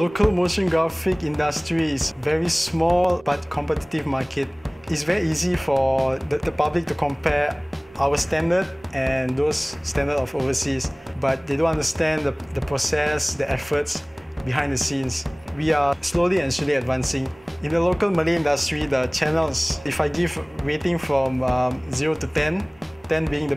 Local motion graphic industry is very small but competitive market. It's very easy for the, the public to compare our standard and those standard of overseas, but they don't understand the, the process, the efforts behind the scenes. We are slowly and surely advancing. In the local Malay industry, the channels, if I give rating from um, 0 to 10, 10 being the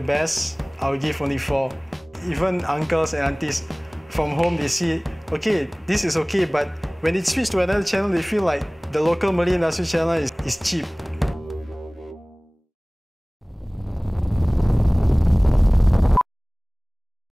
best, I'll give only 4. Even uncles and aunties from home, they see, okay, this is okay, but when it switch to another channel, they feel like the local Malay industry channel is, is cheap.